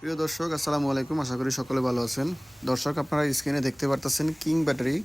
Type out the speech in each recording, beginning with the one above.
প্রিয় দর্শক, আসসালামু আলাইকুম। আশা করি সকলে ভালো আছেন। দর্শক, আপনারা স্ক্রিনে দেখতে পারতেছেন কিং ব্যাটারি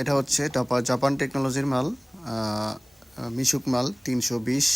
এটা হচ্ছে জাপান টেকনোলজির মাল মিশুক মাল, তিনশো বিশ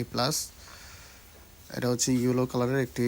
এ প্লাস এটা হচ্ছে ইয়েলো কালারের একটি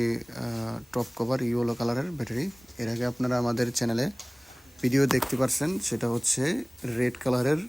টপ কভার ইয়েলো কালারের ব্যাটারি এর আগে আপনারা আমাদের চ্যানেলে ভিডিও দেখতে পারছেন, সেটা হচ্ছে রেড কালারের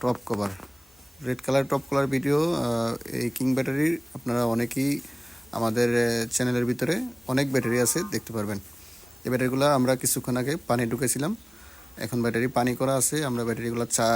top cover red colour top colour video এই কিং ব্যাটারির আপনারা অনেকেই আমাদের চ্যানেলের ভিতরে অনেক ব্যাটারি আছে, দেখতে পারবেন। এই ব্যাটারিগুলো আমরা কিছুক্ষণ আগে পানি ঢুকেছিলাম। এখন ব্যাটারি পানি করা আছে, আমরা ব্যাটারিগুলো চা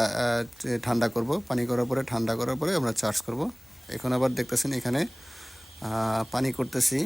ঠান্ডা করব। পানি করার পরে, ঠান্ডা করার পরে আমরা চার্জ করব। এখন আবার দেখতেছেন এখানে পানি করতেছি।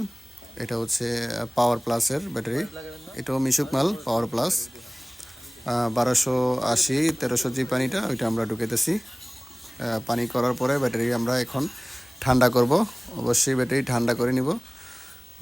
এটা হচ্ছে পাওয়ার প্লাসের ব্যাটারি। এটাও মিশুক মাল পাওয়ার প্লাস বারোশো আশি, তেরোশো জি পানিটা, ওইটা আমরা ঢুকেতেছি পানি করার পরে ব্যাটারি আমরা এখন ঠান্ডা করব। অবশ্যই ব্যাটারি ঠান্ডা করে নিব।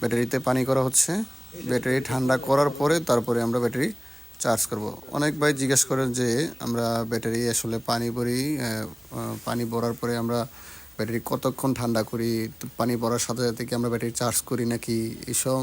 ব্যাটারিতে পানি করা হচ্ছে। ব্যাটারি ঠান্ডা করার পরে তারপরে আমরা ব্যাটারি চার্জ করব। অনেক ভাই জিজ্ঞেস করেন যে, আমরা ব্যাটারি আসলে পানি ভরি পানি ভরার পরে আমরা ব্যাটারি কতক্ষণ ঠান্ডা করি? পানি ভরার সাথে সাথে কি আমরা ব্যাটারি চার্জ করি নাকি? এইসব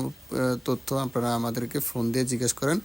তথ্য আপনারা আমাদেরকে ফোন দিয়ে জিজ্ঞেস করেন।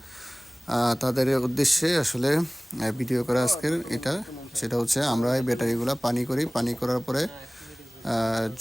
তাদের উদ্দেশ্যে আসলে ভিডিও করা আজকের এটা। সেটা হচ্ছে আমরা ব্যাটারিগুলো পানি করি। পানি করার পরে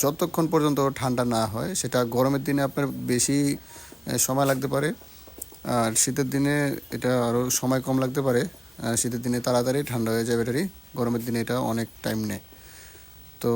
যতক্ষণ পর্যন্ত ঠান্ডা না হয়, সেটা গরমের দিনে আপনার বেশি সময় লাগতে পারে। আর শীতের দিনে এটা আরও সময় কম লাগতে পারে। শীতের দিনে তাড়াতাড়ি ঠান্ডা হয়ে যায় ব্যাটারি। গরমের দিনে এটা অনেক টাইম নেয়। তো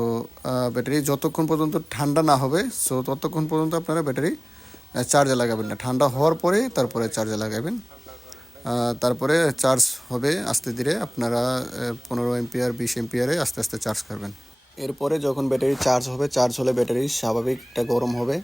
ব্যাটারি যতক্ষণ পর্যন্ত ঠান্ডা না হবে, সো ততক্ষণ পর্যন্ত আপনারা ব্যাটারি চার্জে লাগাবেন না। ঠান্ডা হওয়ার পরে তারপরে চার্জে লাগাবেন। তারপরে চার্জ হবে আস্তে ধীরে। আপনারা পনেরো এমপিআর বিশ এমপিআরে আস্তে আস্তে চার্জ করবেন। এরপরে যখন ব্যাটারি চার্জ হবে চার্জ হলে ব্যাটারি স্বাভাবিক একটা গরম হবে।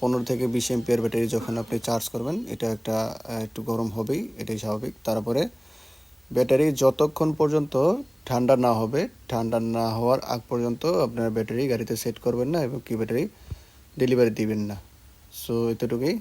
পনেরো থেকে বিশ এমপিআর ব্যাটারি যখন আপনি চার্জ করবেন, এটা একটা একটু গরম হবেই, এটাই স্বাভাবিক। তারপরে ব্যাটারি যতক্ষণ পর্যন্ত ঠান্ডা না হবে, ঠান্ডা না হওয়ার আগ পর্যন্ত আপনার ব্যাটারি গাড়িতে সেট করবেন না এবং কি ব্যাটারি ডেলিভারি দিবেন না। সো এতটুকুই।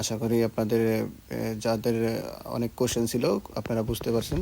আশা করি আপনাদের যাদের অনেক কোশ্চেন ছিল, আপনারা বুঝতে পারছেন।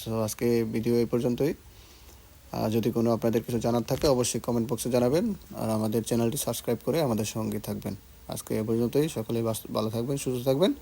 সো আজকে ভিডিও এই পর্যন্তই। যদি কোনো আপনাদের কিছু জানার থাকে, অবশ্যই কমেন্ট বক্সে জানাবেন। আর আমাদের চ্যানেলটি সাবস্ক্রাইব করে আমাদের সঙ্গে থাকবেন। আজকে এ পর্যন্তই। সকলেই ভালো থাকবেন, সুস্থ থাকবেন।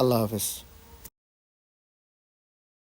আল্লাহ হাফেজ।